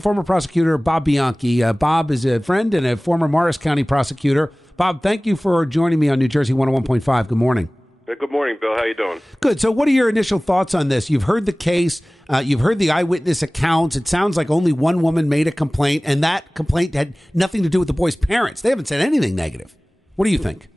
former prosecutor Bob Bianchi. Uh, Bob is a friend and a former Morris County prosecutor. Bob, thank you for joining me on New Jersey 101.5. Good morning. Good morning, Bill. How you doing? Good. So, what are your initial thoughts on this? You've heard the case. Uh, you've heard the eyewitness accounts. It sounds like only one woman made a complaint, and that complaint had nothing to do with the boy's parents. They haven't said anything negative. What do you think?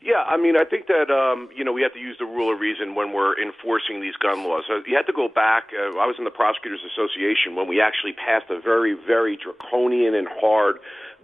Yeah, I mean, I think that um, you know we have to use the rule of reason when we're enforcing these gun laws. So you have to go back. Uh, I was in the Prosecutors Association when we actually passed a very, very draconian and hard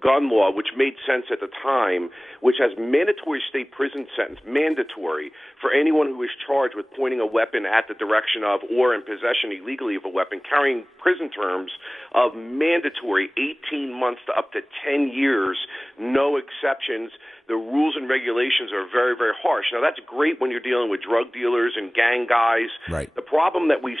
gun law, which made sense at the time, which has mandatory state prison sentence, mandatory for anyone who is charged with pointing a weapon at the direction of or in possession illegally of a weapon, carrying prison terms of mandatory 18 months to up to 10 years, no exceptions the rules and regulations are very, very harsh. Now, that's great when you're dealing with drug dealers and gang guys. Right. The problem that we've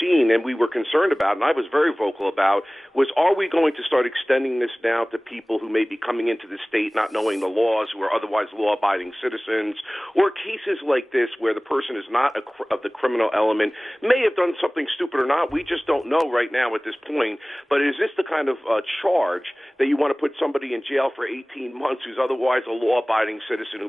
seen and we were concerned about, and I was very vocal about, was are we going to start extending this now to people who may be coming into the state not knowing the laws, who are otherwise law abiding citizens, or cases like this where the person is not a, of the criminal element, may have done something stupid or not? We just don't know right now at this point. But is this the kind of uh, charge that you want to put somebody in jail for 18 months who's otherwise a law abiding abiding citizen who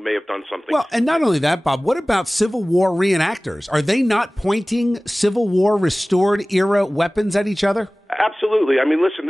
may have done something. Well, and not only that, Bob, what about Civil War reenactors? Are they not pointing Civil War restored era weapons at each other? Absolutely. I mean, listen,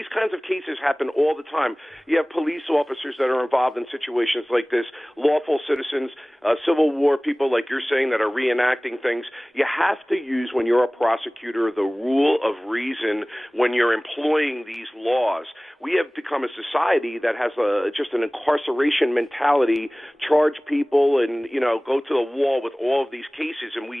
kinds of cases happen all the time. You have police officers that are involved in situations like this, lawful citizens, uh, Civil War people, like you're saying, that are reenacting things. You have to use, when you're a prosecutor, the rule of reason when you're employing these laws. We have become a society that has a, just an incarceration mentality, charge people and, you know, go to the wall with all of these cases. And we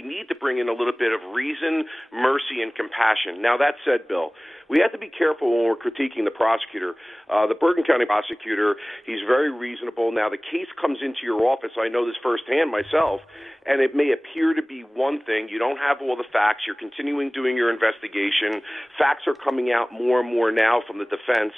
need to bring in a little bit of reason, mercy, and compassion. Now, that said, Bill, we have to be careful when we're critiquing the prosecutor. Uh, the Bergen County prosecutor, he's very reasonable. Now, the case comes into your office. I know this firsthand myself, and it may appear to be one thing. You don't have all the facts. You're continuing doing your investigation. Facts are coming out more and more now from the defense.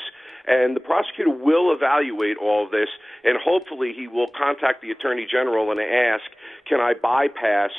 And the prosecutor will evaluate all of this, and hopefully he will contact the attorney general and ask, can I bypass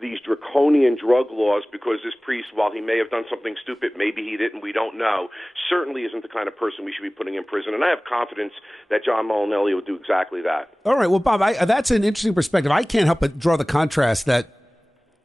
these draconian drug laws because this priest, while he may have done something stupid, maybe he didn't, we don't know, certainly isn't the kind of person we should be putting in prison. And I have confidence that John Molinelli will do exactly that. All right. Well, Bob, I, that's an interesting perspective. I can't help but draw the contrast that,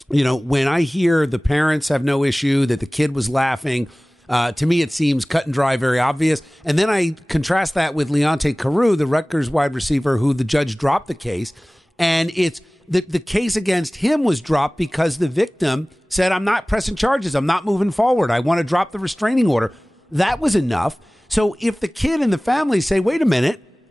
you know, when I hear the parents have no issue, that the kid was laughing, uh, to me, it seems cut and dry, very obvious. And then I contrast that with Leonte Carroo, the Rutgers wide receiver, who the judge dropped the case. And it's the, the case against him was dropped because the victim said, I'm not pressing charges. I'm not moving forward. I want to drop the restraining order. That was enough. So if the kid and the family say, wait a minute,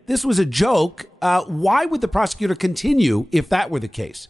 this was a joke, uh, why would the prosecutor continue if that were the case?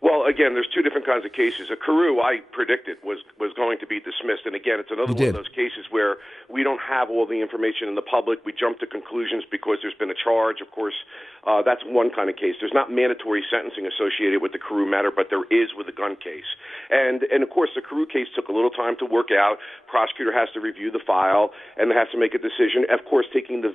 Well, again, there's two different kinds of cases. A Carroo, I predicted, was was going to be dismissed, and again, it's another one of those cases where we don't have all the information in the public. We jump to conclusions because there's been a charge. Of course, uh, that's one kind of case. There's not mandatory sentencing associated with the Carroo matter, but there is with the gun case. And and of course, the Carroo case took a little time to work out. Prosecutor has to review the file and has to make a decision. Of course, taking the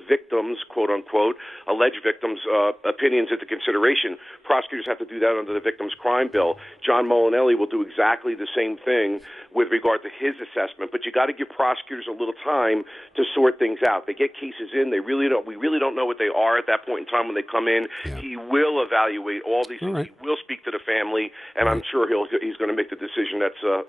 victims, quote unquote, alleged victims' uh, opinions into consideration. Prosecutors have to do that under the victims' crime crime bill. John Molinelli will do exactly the same thing with regard to his assessment. But you got to give prosecutors a little time to sort things out. They get cases in. They really don't. We really don't know what they are at that point in time when they come in. Yeah. He will evaluate all these all things. Right. He will speak to the family, and I'm sure he'll he's going to make the decision that's uh,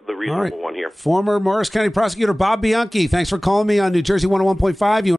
the reasonable right. one here. Former Morris County prosecutor Bob Bianchi. Thanks for calling me on New Jersey 101.5. You